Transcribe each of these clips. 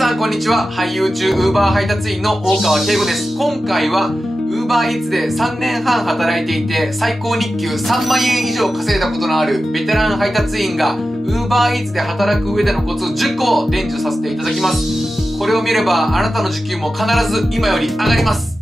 さんこんにちは。俳優中ウーバー配達員の大川慶吾です。今回は UberEats で3年半働いていて最高日給3万円以上稼いだことのあるベテラン配達員がウーバーイーツで働く上でのコツ10個を伝授させていただきます。これを見ればあなたの時給も必ず今より上がります。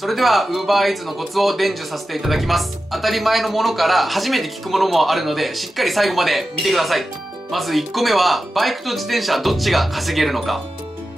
それでは UberEats のコツを伝授させていただきます。当たり前のものから初めて聞くものもあるのでしっかり最後まで見てください。まず1個目はバイクと自転車どっちが稼げるのか。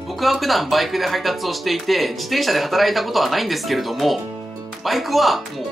僕は普段バイクで配達をしていて自転車で働いたことはないんですけれどもバイクはもう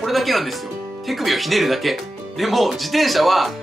これだけなんですよ。手首をひねるだけ。でも自転車はも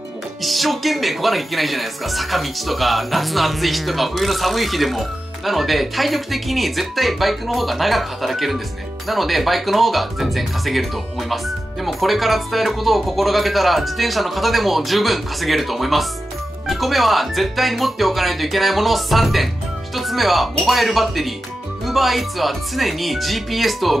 う一生懸命こがなきゃいけないじゃないですか。坂道とか夏の暑い日とか冬の寒い日でもなので体力的に絶対バイクの方が長く働けるんですね。なのでバイクの方が全然稼げると思います。でもこれから伝えることを心がけたら自転車の方でも十分稼げると思います。2個目は絶対に持っておかないといけないもの3点。1つ目はモバイルバッテリー。UberEats は常に GPS と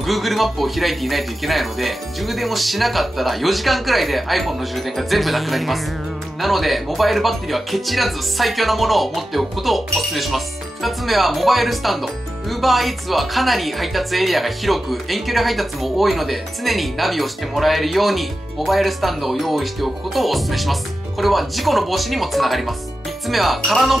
Google マップを開いていないといけないので充電をしなかったら4時間くらいで iPhone の充電が全部なくなります。なのでモバイルバッテリーはケチらず最強なものを持っておくことをお勧めします。2つ目はモバイルスタンド。UberEats はかなり配達エリアが広く遠距離配達も多いので常にナビをしてもらえるようにモバイルスタンドを用意しておくことをお勧めします。これは事故の防止にもつながります。3つ目は空の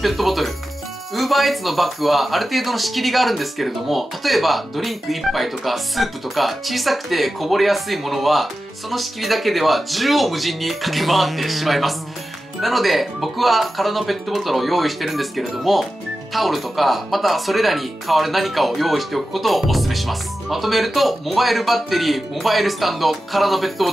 ペットボトル。UberEats のバッグはある程度の仕切りがあるんですけれども例えばドリンク1杯とかスープとか小さくてこぼれやすいものはその仕切りだけでは縦横無尽に駆け回ってしまいます。なので僕は空のペットボトルを用意してるんですけれどもタオルとかまたそれらに代わる何かを用意しておくことをお勧めします。まとめるとモバイルバッテリーモバイルスタンド空のペットボ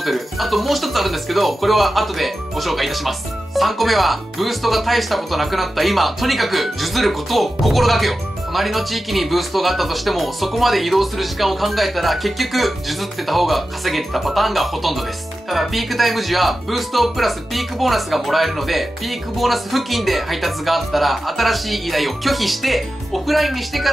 トル。あともう一つあるんですけどこれは後でご紹介いたします。3個目はブーストが大したことなくなった今とにかく数ることを心がけよ。隣の地域にブーストがあったとしてもそこまで移動する時間を考えたら結局数ってた方が稼げてたパターンがほとんどです。ただピークタイム時はブーストプラスピークボーナスがもらえるのでピークボーナス付近で配達があったら新しい依頼を拒否してオフラインにしてか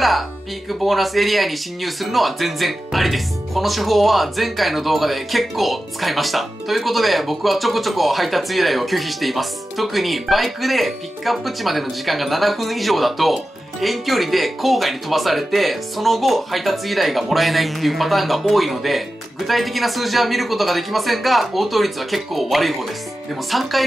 らピークボーナスエリアに侵入するのは全然ありです。この手法は前回の動画で結構使いました。ということで僕はちょこちょこ配達依頼を拒否しています。特にバイクでピックアップ地までの時間が7分以上だと遠距離で郊外に飛ばされてその後配達依頼がもらえないっていうパターンが多いので具体的な数字は見ることができませんが応答率は結構悪い方です。でも3回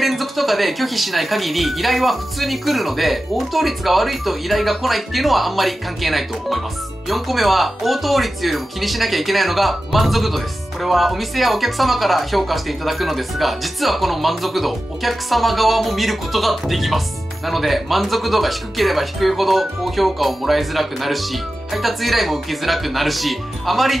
連続とかで拒否しない限り依頼は普通に来るので応答率が悪いと依頼が来ないっていうのはあんまり関係ないと思います。4個目は応答率よりも気にしなきゃいけないのが満足度です。これはお店やお客様から評価していただくのですが実はこの満足度お客様側も見ることができます。なので満足度が低ければ低いほど高評価をもらいづらくなるし配達依頼も受けづらくなるしあまり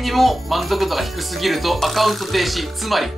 にも満足度が低すぎるとアカウント停止つまり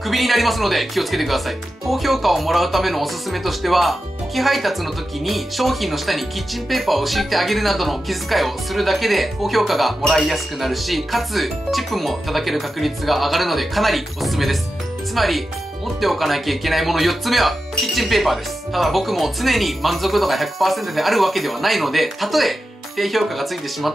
クビになりますので気をつけてください。高評価をもらうためのおすすめとしては置き配達の時に商品の下にキッチンペーパーを敷いてあげるなどの気遣いをするだけで高評価がもらいやすくなるしかつチップもいただける確率が上がるのでかなりおすすめです。つまり持っておかなきゃいけないもの4つ目はキッチンペーパーです。ただ僕も常に満足度が100%であるわけではないのでたとえ低評価がついてしまっ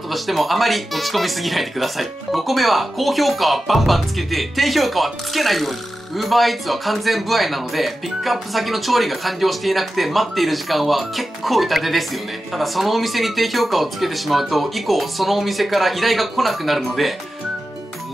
たとしてもあまり落ち込みすぎないでください。5個目は高評価はバンバンつけて低評価はつけないように。UberEats は完全不合なのでピックアップ先の調理が完了していなくて待っている時間は結構痛手ですよね。ただそのお店に低評価をつけてしまうと以降そのお店から依頼が来なくなるので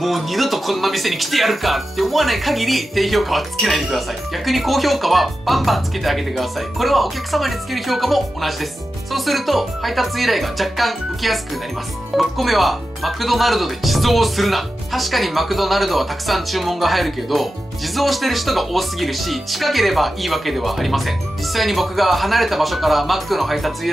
もう二度とこんな店に来てやるかって思わない限り低評価はつけないでください。逆に高評価はバンバンつけてあげてください。これはお客様につける評価も同じです。そうすると配達依頼が若干受けやすくなります。6個目はマクドナルドで地蔵をするな。確かにマクドナルドはたくさん注文が入るけど地蔵してる人が多すぎるし近ければいいわけではありません。実際に僕が離れた場所からマックの配達依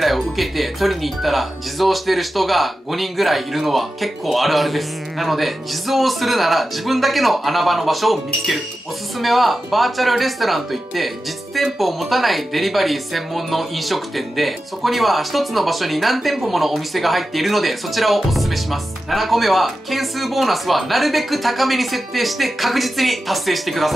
頼を受けて取りに行ったら地蔵してる人が5人ぐらいいるのは結構あるあるです。なので地蔵をするなら自分だけの穴場の場所を見つける。おすすめはバーチャルレストランといって実店舗を持たないデリバリー専門の飲食店でそこには1つの場所に何店舗ものお店が入っているのでそちらをおすすめします。7個目は件数ボーナスはなるべく高めに設定して確実に達成してください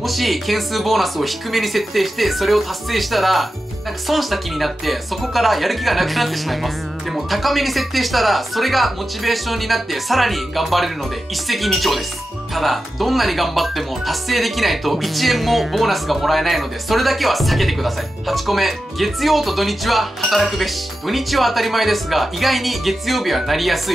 もし件数ボーナスを低めに設定してそれを達成したらなんか損した気になってそこからやる気がなくなってしまいます。でも高めに設定したらそれがモチベーションになってさらに頑張れるので一石二鳥ですただどんなに頑張っても達成できないと1円もボーナスがもらえないのでそれだけは避けてください。8個目月曜と土日は働くべし。土日は当たり前ですが意外に月曜日はなりやす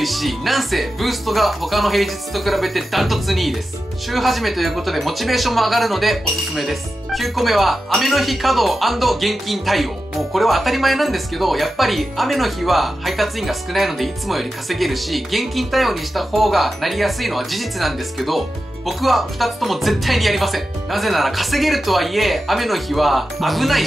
いしなんせブーストが他の平日と比べてダントツにいいです。週始めということでモチベーションも上がるのでおすすめです。9個目は雨の日稼働現金対応。もうこれは当たり前なんですけどやっぱり雨の日は配達員が少ないのでいつもより稼げるし現金対応にした方がなりやすいのは事実なんですけど僕は2つとも絶対にやりません。なぜなら稼げるとはいえ雨の日は危ない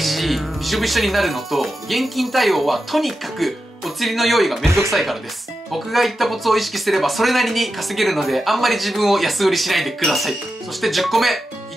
しびしょびしょになるのと現金対応はとにかくお釣りの用意がめんどくさいからです。僕が言ったコツを意識すればそれなりに稼げるのであんまり自分を安売りしないでください。そして10個目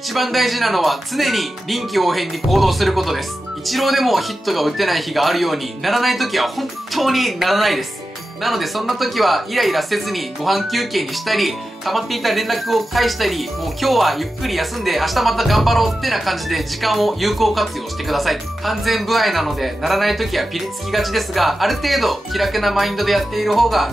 一番大事なのは常に臨機応変に行動することです。一郎でもヒットが打てない日があるようにならない時は本当にならないです。なのでそんな時はイライラせずにご飯休憩にしたり溜まっていた連絡を返したりもう今日はゆっくり休んで明日また頑張ろうってな感じで時間を有効活用してください。完全不愛なのでならない時はピリつきがちですがある程度気楽なマインドでやっている方が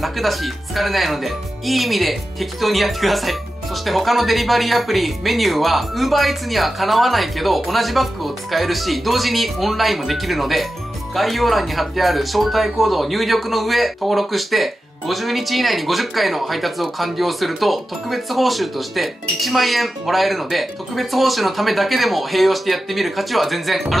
楽だし疲れないのでいい意味で適当にやってください。そして他のデリバリーアプリメニューは UberEats にはかなわないけど同じバッグを使えるし同時にオンラインもできるので概要欄に貼ってある招待コードを入力の上登録して50日以内に50回の配達を完了すると特別報酬として1万円もらえるので特別報酬のためだけでも併用してやってみる価値は全然あ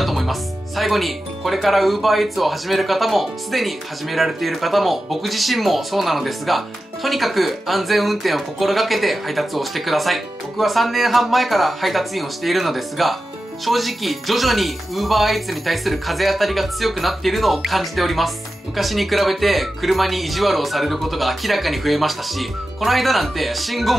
ると思います。最後にこれから UberEats を始める方もすでに始められている方も僕自身もそうなのですがとにかく安全運転を心がけて配達をしてください。僕は3年半前から配達員をしているのですが正直徐々に UberEats に対する風当たりが強くなっているのを感じております。昔に比べて車に意地悪をされることが明らかに増えましたしこの間なんて信号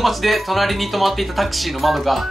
待ちで隣に止まっていたタクシーの窓が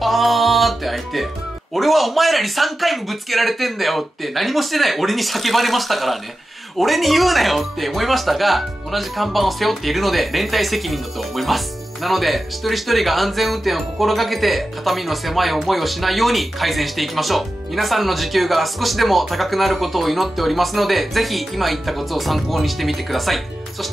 パーって開いて俺はお前らに3回もぶつけられてんだよって何もしてない。俺に叫ばれましたからね。俺に言うなよって思いましたが同じ看板を背負っているので連帯責任だと思います。なので一人一人が安全運転を心がけて肩身の狭い思いをしないように改善していきましょう。皆さんの時給が少しでも高くなることを祈っておりますのでぜひ今言ったコツを参考にしてみてください。そし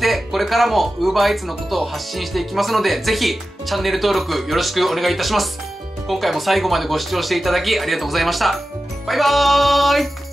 てこれからも UberEats のことを発信していきますのでぜひチャンネル登録よろしくお願いいたします。今回も最後までご視聴していただきありがとうございました。バイバーイ。